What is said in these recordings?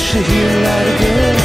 şehirlerde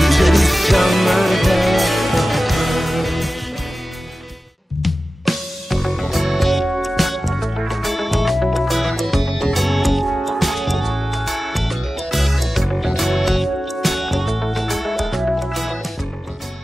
Güzel isyanlar var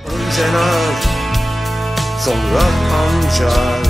Önceler sonra pancar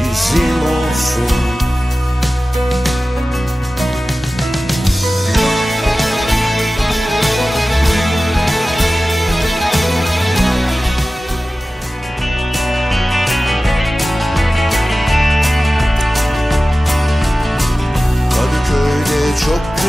bizim olsun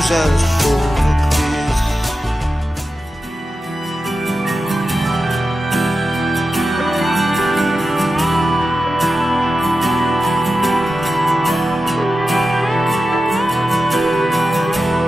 güzel solduk biz.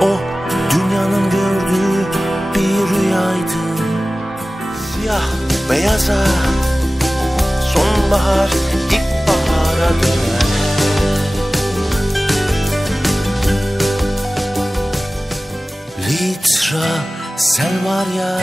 O dünyanın gördüğü bir rüyaydı. Siyah beyaza Sonbahar ilkbahara döner Litra sen var ya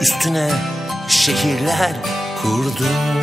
Üstüne şehirler kurdun.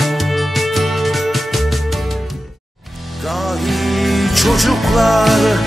Dahi çocuklar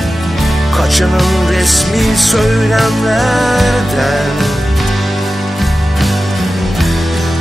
Kaçının resmi söylemlerden.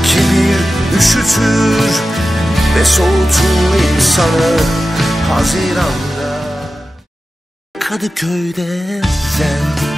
Kibir üşütür ve soğutur insanı Haziranda Kadıköy'de sen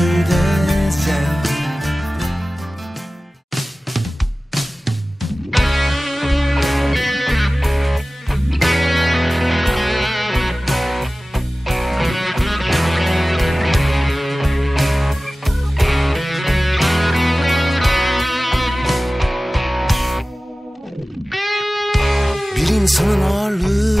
insanın ağırlığı.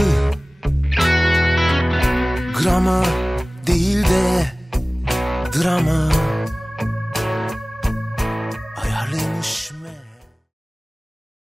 Grama değil de drama